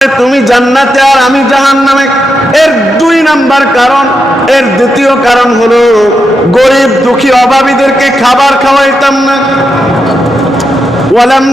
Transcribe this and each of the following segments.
তুমি জান্নাতে আর আমি জাহান্নামে। এর দুই নাম্বার কারণ, এর দ্বিতীয় কারণ হলো গরিব দুঃখী অভাবীদেরকে খাবার খাওয়াইতাম না।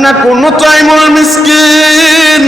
না কোনো চাইমুল মিসকিন।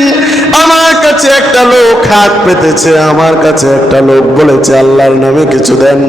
আমার কাছে একটা লোক হাত পেতেছে, আমার কাছে একটা লোক বলেছে, আল্লাহর নামে কিছু দেন।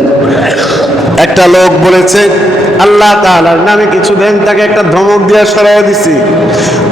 একটা লোক বলেছে আল্লাহ তাআলার নামে কিছু দেন, তাকে একটা ধমক দিয়ে সরাই দিছি।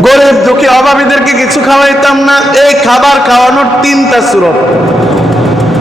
গরিব দুঃখী অভাবীদেরকে কিছু খাওয়াইতাম না, এই খাবার খাওয়ানোর তিনটা সুরত।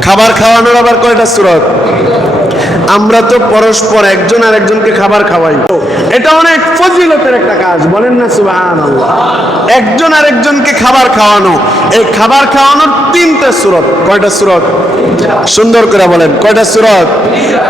খাবার খাওয়ানোর আবার কয়টা সুরত? আমরা তো পরস্পর একজন আর একজনকে খাবার খাওয়াই। এটা অনেক ফজিলতের একটা কাজ, বলেন না সুবাহান একজন আর একজনকে খাবার খাওয়ানো, এই খাবার খাওয়ানোর তিনটা সুরত। কয়টা সুরত? সুন্দর করে বলেন, কয়টা সুরত?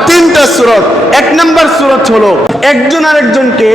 তিনটা সুরত। এক নাম্বার সুরত হলো, একজন আর একজনকে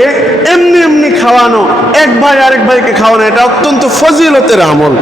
এমনি এমনি খাওয়ানো, এক ভাই আরেক ভাইকে খাওয়ানো, এটা অত্যন্ত ফজিলতের আমল।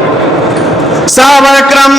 সাহাবা একরাম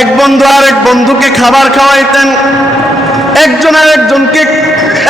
এক বন্ধু আরেক বন্ধুকে খাবার খাওয়াইতেন একজন আরেকজনকে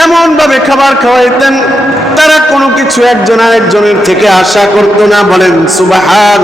এমন ভাবে খাবার খাওয়াইতেন, তারা কোনো কিছু একজন আর একজনের থেকে আশা করত না। বলেন সুবাহান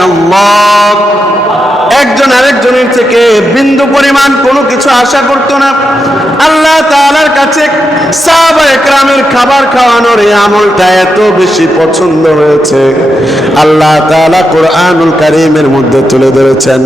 একজন আরেকজনের থেকে বিন্দু পরিমাণ কোনো কিছু আশা করতো না। আল্লাহ তালার কাছে সাহাবা একরামের খাবার খাওয়ানোর এই আমলটা এত বেশি পছন্দ হয়েছে। আল্লাহ তাআলা কোরআনুল কারীমের মধ্যে তুলে ধরেছেন,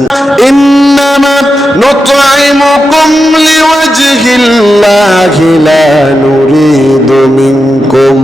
ইন্নামা নুতঈমুকুম লিওয়াজহিল্লাহি লা নুরিদু মিনকুম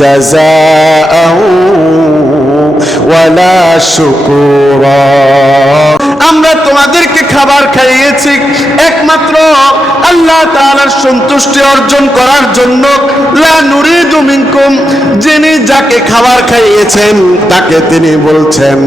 জাযাআও ওয়ালা শুকুরা আমরা তোমাদেরকে খাবার খাইয়েছি একমাত্র আল্লাহ সন্তুষ্টি অর্জন করার জন্য যিনি যাকে খাবার খাইয়েছেন, তাকে তিনি বলছেন,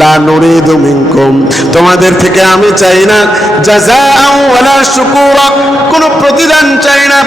লা নুরিদু তোমাদের থেকে আমি চাই না জাযাআও ওয়ালা কোনো প্রতিদান চাই না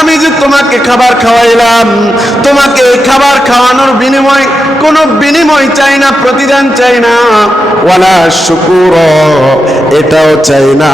আমি যে তোমাকে খাবার খাওয়াইলাম তোমাকে খাবার খাওয়ানোর বিনিময়, কোনো বিনিময় চাই না, প্রতিদান চাই না ওয়ালা শুকুর, এটাও চাই না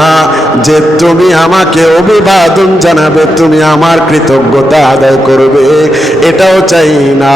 যে তুমি আমাকে অভিবাদন জানাবে, তুমি আমার কৃতজ্ঞতা আদায় করবে, এটাও চাই না।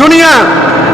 দুনিয়া,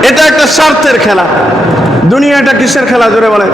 এটা একটা স্বার্থের খেলা। দুনিয়া এটা কিসের খেলা, জোরে বলেন?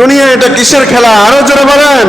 দুনিয়া এটা কিসের খেলা, আরও জোরে বলেন?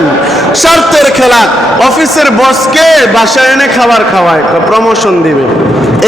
স্বার্থের খেলা, অফিসের বসকে বাসায় এনে খাবার খাওয়ায় প্রমোশন দিবে।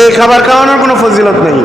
এই খাবার খাওয়ানোর কোনো ফজিলত নেই।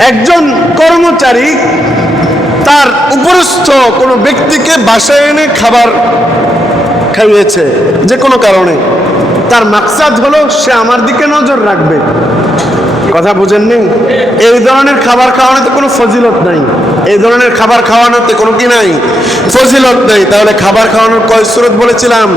একজন কর্মচারী তার উপরস্থ কোনো ব্যক্তিকে বাসায় এনে খাবার খাইয়েছে, যে কোনো কারণে। তার মাকসাদ হলো, সে আমার দিকে নজর রাখবে। কথা বুঝেননি? এই ধরনের খাবার খাওয়ানোতে কোনো ফজিলত নাই। এই ধরনের খাবার খাওয়ানোতে কোনো কি নাই? ফজিলত নেই। তাহলে খাবার খাওয়ানোর কয় সুরত বলেছিলাম?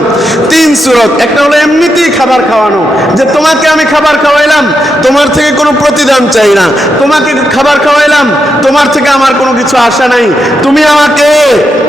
তিন সুরত। একটা হলো এমনিতেই খাবার খাওয়ানো, যে তোমাকে আমি খাবার খাওয়াইলাম, তোমার থেকে কোনো প্রতিদান চাই না। তোমাকে খাবার খাওয়াইলাম, তোমার থেকে আমার কোনো কিছু আশা নাই। তুমি আমাকে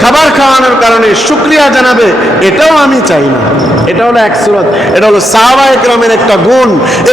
খাবার খাওয়ানোর কারণে শুক্রিয়া জানাবে, এটাও আমি চাই না। এটা হলো এক সুরত, এটা হলো সাহাবা একরামের একটা গুণ।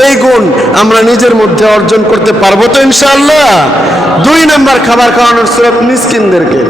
এই গুণ আমরা নিজের মধ্যে অর্জন করতে পারব তো ইনশাআল্লাহ। দুই নাম্বার খাবার খাওয়ানোর সুরত মিসকিনদেরকে।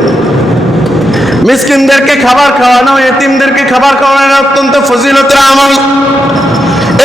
মিসকিনদেরকে খাবার খাওয়ানো, এতিমদেরকে খাবার খাওয়ানো অত্যন্ত ফজিলতের আমল।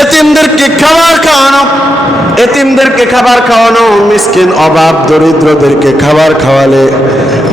এতিমদেরকে খাবার খাওয়ানো, এতিমদেরকে খাবার খাওয়ানো, মিসকিন অভাব, দরিদ্রদেরকে খাবার খাওয়ালে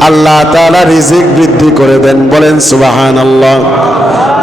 আল্লাহ তাআলা রিজিক বৃদ্ধি করে দেন। বলেন সুবাহান আল্লাহ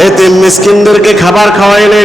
এতিম মিসকিনদেরকে খাবার খাওয়াইলে,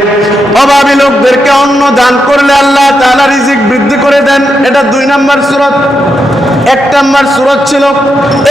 অভাবী লোকদেরকে অন্ন দান করলে আল্লাহ তাআলা রিজিক বৃদ্ধি করে দেন। এটা দুই নাম্বার সুরত। এক নাম্বার সুরত ছিল,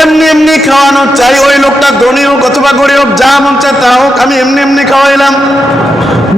এমনি এমনি খাওয়ানো চাই, ওই লোকটা ধনী হোক অথবা গরিব হোক, যা মন চায় তা হোক, আমি এমনি এমনি খাওয়াইলাম।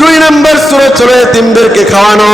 দুই নাম্বার সুরত হলো এতিমদেরকে খাওয়ানো।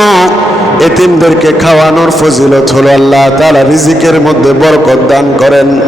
এতিমদেরকে খাওয়ানোর ফজিলত হলো আল্লাহ তাআলা রিজিকের মধ্যে বরকত দান করেন।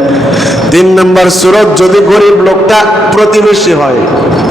তিন নম্বর সুরত, যদি গরিব লোকটা প্রতিবেশী হয়,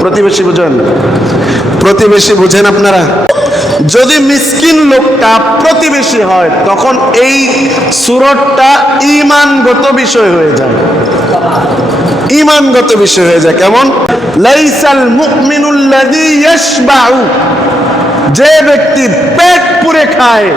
প্রতিবেশী বুঝেন? প্রতিবেশী বুঝেন আপনারা? যদি মিসকিন লোকটা প্রতিবেশী হয়, তখন এই সুরতটা ইমানগত বিষয় হয়ে যায়। ইমানগত বিষয় হয়ে যায়। কেমন? লাইসাল মুমিনুল্লাযী ইয়াশবাউ। যে ব্যক্তি পেট পুরে খায়,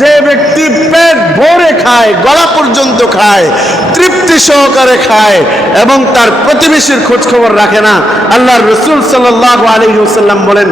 যে ব্যক্তি পেট ভরে খায়, গলা পর্যন্ত খায়, তৃপ্তি সহকারে খায় এবং তার প্রতিবেশীর খোঁজ খবর রাখে না আল্লাহ রসুল সাল্লাহ আলী সাল্লাম বলেন,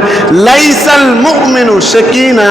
লাইসাল মুমিনু সে কি না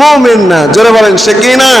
মুমিন না। জোরে বলেন সে কি না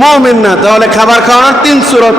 মমিন না, তাহলে খাবার খাওয়ানোর তিন সুরত।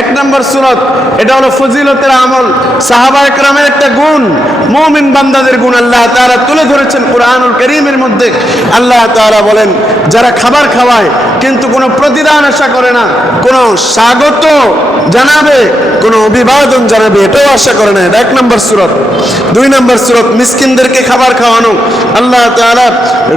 এক নম্বর সুরত, এটা হলো ফজিলতের আমল। সাহাবা একরামের একটা গুণ, মৌমিন বান্দাদের গুণ আল্লাহ তারা তুলে ধরেছেন কোরআনুল করিমের মধ্যে। আল্লাহ তারা বলেন, যারা খাবার খাওয়ায় কিন্তু কোনো প্রতিদান আশা করে না। কোনো স্বাগত জানাবে, কোনো অভিবাদন জানাবে, এটাও আশা করে না। এক নম্বর সুরত। দুই নম্বর সুরত, মিসকিনদেরকে খাবার খাওয়ানো। আল্লাহ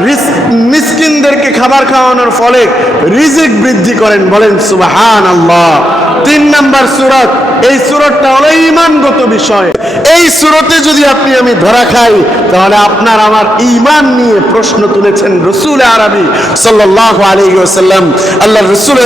রিস- মিসকিনদেরকে খাবার খাওয়ানোর ফলে রিজিক বৃদ্ধি করেন, বলেন সুবাহান আল্লাহ তিন নম্বর সুরত, এই সুরতটা হলো ইমানগত বিষয়। এই সুরতে যদি আপনি আমি ধরা খাই, তাহলে আপনার আমার ইমান নিয়ে প্রশ্ন তুলেছেন রসুল আরবি সাল্লাল্লাহু আলাইহি ওয়াসাল্লাম। আল্লাহ রসুল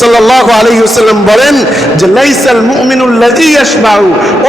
সাল্লাল্লাহু আলাইহি ওয়াসাল্লাম বলেন যে, লাইসাল মুমিনুল লাযী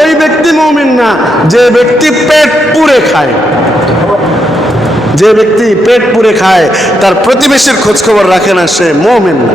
ওই ব্যক্তি মুমিন না, যে ব্যক্তি পেট পুরে খায়। যে ব্যক্তি পেট পুরে খায়, তার প্রতিবেশীর খোঁজ খবর রাখে না, সে মোমেন না।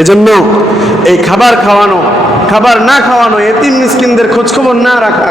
এজন্য এই খাবার খাওয়ানো খাবার না খাওয়ানো, এতিম মিসকিনদের খোঁজখবর না রাখা।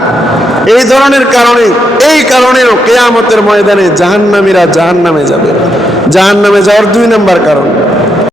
এই ধরনের কারণে, এই কারণেও কেয়ামতের ময়দানে জাহান্নামীরা জাহান্নামে যাবে। জাহান্নামে যাওয়ার দুই নম্বর কারণ।